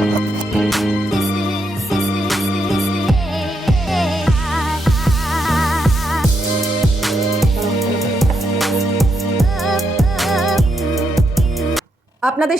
আপনাদের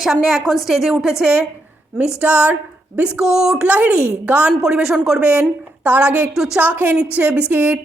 সামনে এখন স্টেজে উঠেছে মিস্টার বিস্কুট লাহিড়ি। গান পরিবেশন করবেন। তার আগে একটু চা খেয়ে নিচ্ছে বিস্কিট।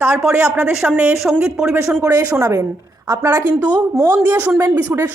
তারপরে আপনাদের সামনে সংগীত পরিবেশন করে শোনাবেন। আপনারা কিন্তু মন দিয়ে শুনবেন বিস্কুটের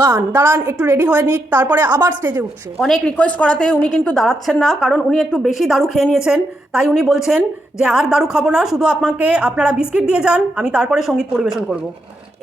গান। দাঁড়ান, একটু রেডি হয়ে নিক, তারপরে আবার স্টেজে উঠছে। অনেক রিকোয়েস্ট করাতে উনি কিন্তু দাঁড়াচ্ছেন না, কারণ উনি একটু বেশি দারু খেয়ে নিয়েছেন। তাই উনি বলছেন যে, আর দারু খাব না, শুধু আপনাকে, আপনারা বিস্কিট দিয়ে যান, আমি তারপরে সংগীত পরিবেশন করব।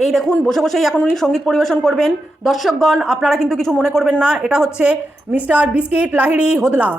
এই দেখুন, বসে বসেই এখন উনি সংগীত পরিবেশন করবেন। দর্শকগণ, আপনারা কিন্তু কিছু মনে করবেন না, এটা হচ্ছে মিস্টার বিস্কিট লাহিড়ি হোদলা।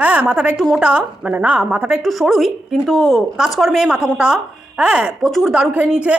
হ্যাঁ মাথাটা একটু মোটা মানে না, মাথাটা একটু সরুই, কিন্তু কাজকর্মে মাথা মোটা। হ্যাঁ প্রচুর দারু খেয়ে নিয়েছে।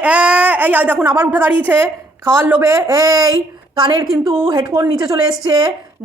এই, দেখুন, আবার উঠে দাঁড়িয়েছে, খাওয়ার লোভে। এই কানের কিন্তু হেডফোন নিচে চলে এসছে।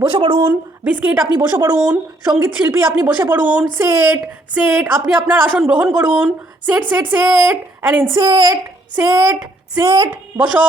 বসে পড়ুন, বিস্কিট আপনি বসে পড়ুন, সংগীত শিল্পী আপনি বসে পড়ুন, সেট সেট, আপনি আপনার আসন গ্রহণ করুন। Set set set and in set set set, বসো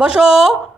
বসো,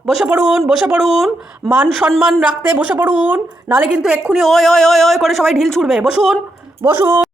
বসে পড়ুন বসে পড়ুন। মান সম্মান রাখতে বসে পড়ুন, নালে কিন্তু এক্ষুনি ওই ওই ওই ওই করে সবাই ঢিল ছুড়বে। বসুন বসুন।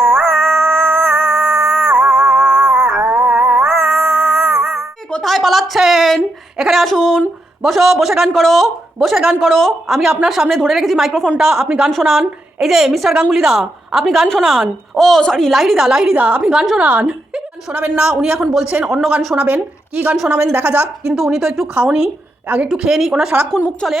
কোথায় পালাচ্ছেন? এখানে আসুন। বসো, বসে গান করো, বসে গান করো। আমি আপনার সামনে ধরে রেখেছি মাইক্রোফোনটা, আপনি গান শোনান। এই যে, মিস্টার গাঙ্গুলি দা আপনি গান শোনান। ও সরি লাইরি দা লাইরি দা আপনি গান শোনান। গান শোনাবেন না, উনি এখন বলছেন অন্য গান শোনাবেন। কি গান শোনাবেন দেখা যাক, কিন্তু উনি তো একটু খাওনি। আগে একটু খেয়ে নিক, ওনার সারাক্ষণ মুখ চলে।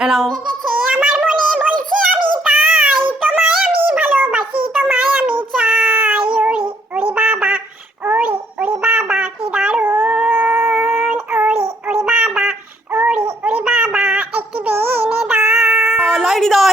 এনাও।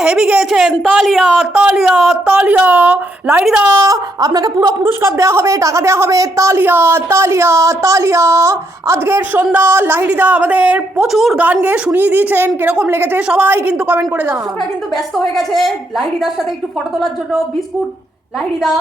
হেভি গেয়েছেন। তালিয়া তালিয়া তালিয়া। লাইরিদা আপনাকে পুরো পুরস্কার দেওয়া হবে, টাকা দেওয়া হবে। তালিয়া তালিয়া তালিয়া। আজকের সন্ধ্যা লাহিড়িদা আমাদের প্রচুর গান গেয়ে শুনিয়ে দিয়েছেন। কীরকম লেগেছে সবাই কিন্তু কমেন্ট করে জানান। কিন্তু ব্যস্ত হয়ে গেছে। লাহিড়িদার সাথে একটু ফটো তোলার জন্য। বিস্কুট লাহিড়িদা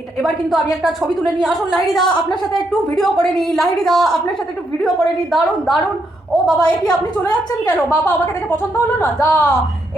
এটা, এবার কিন্তু আমি একটা ছবি তুলে নিই। আসুন লাহিড়িদা আপনার সাথে একটু ভিডিও করে নিই। লাহিড়িদা আপনার সাথে একটু ভিডিও করে নিই। দারুণ দারুণ। ও বাবা, এ কি, আপনি চলে যাচ্ছেন কেন? বাবা, আমাকে দেখে পছন্দ হলো না? যা,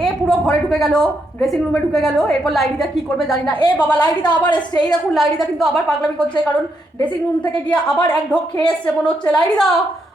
এ পুরো ঘরে ঢুকে গেল ড্রেসিং রুমে ঢুকে গেল, এরপর লাইরিদা কি করবে জানি না। এ বাবা লাইরিদা আবার এসছে। এই দেখুন লাইরিদা কিন্তু আবার পাগলামি করছে, কারণ ড্রেসিং রুম থেকে গিয়ে আবার এক ঢোক খেয়ে এসছে, মনে হচ্ছে। লাইরিদা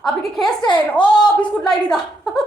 আপনি কি খেয়ে এসছেন? ও, বিস্কুট লাইরিদা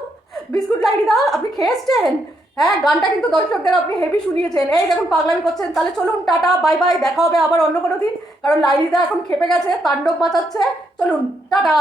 বিস্কুট লাইরিদা আপনি খেয়ে এসছেন? হ্যাঁ গানটা কিন্তু দর্শকদের আপনি হেভি শুনিয়েছেন। এই দেখুন, পাগলামি করছেন। তাহলে চলুন, টাটা বাই বাই দেখা হবে আবার অন্য কোনো দিন। কারণ লাইনিদা এখন খেপে গেছে, তাণ্ডব বাঁচাচ্ছে চলুন, টাটা!